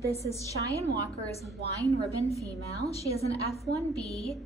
This is Cheyenne Walker's Wine Ribbon Female. She is an F1B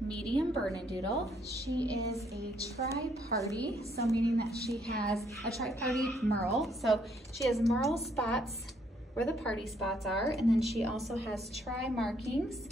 medium Bernedoodle. She is a tri-parti, so meaning that she has a tri-parti merle. So she has merle spots where the parti spots are, and then she also has tri markings.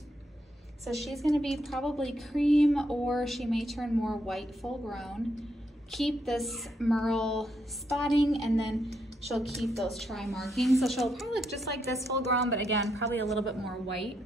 So she's gonna be probably cream or she may turn more white full grown. Keep this merle spotting and then she'll keep those tri markings. So she'll probably look just like this full grown, but again, probably a little bit more white.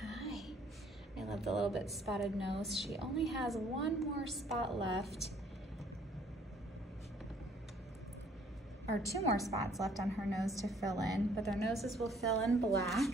Hi. I love the little bit spotted nose. She only has one more spot left. Or two more spots left on her nose to fill in, but their noses will fill in black.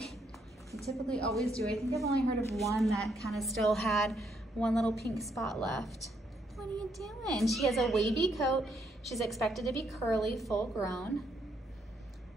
We typically always do. I think I've only heard of one that kind of still had one little pink spot left. What are you doing? She has a wavy coat. She's expected to be curly, full grown,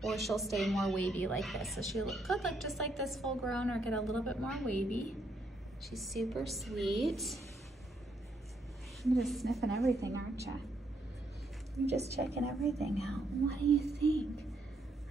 or she'll stay more wavy like this. So she could look just like this full grown or get a little bit more wavy. She's super sweet. I'm just sniffing everything, aren't you? You're just checking everything out. What do you think?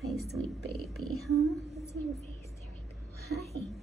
Hi, sweet baby, huh? Let's see your face. There we go. Hi.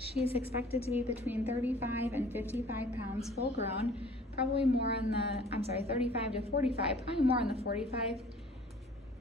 She's expected to be between 35 and 55 pounds full grown, probably more on the, I'm sorry, 35 to 45, probably more on the 45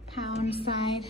pound side.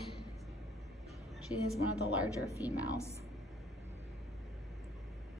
She is one of the larger females.